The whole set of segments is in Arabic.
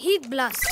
هيت بلاست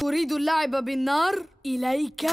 تريد اللعب بالنار؟ إليك.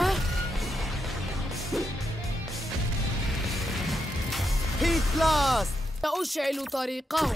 هيت بلاست سأشعل طريقه.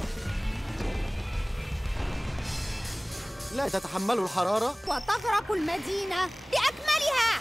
لا تتحملوا الحرارة؟ وتغرق المدينة بأكملها.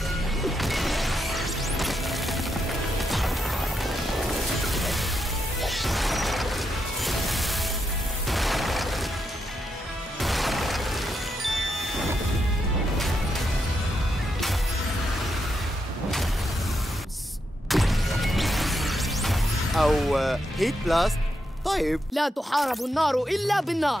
أو هيت بلاست؟ طيب. لا تحارب النار إلا بالنار.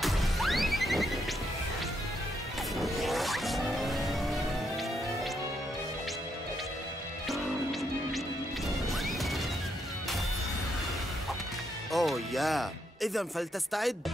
أوه يا إذا فلتستعد.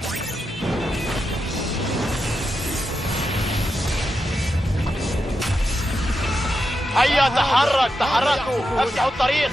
هيا تحرك تحركوا. أفتحوا الطريق.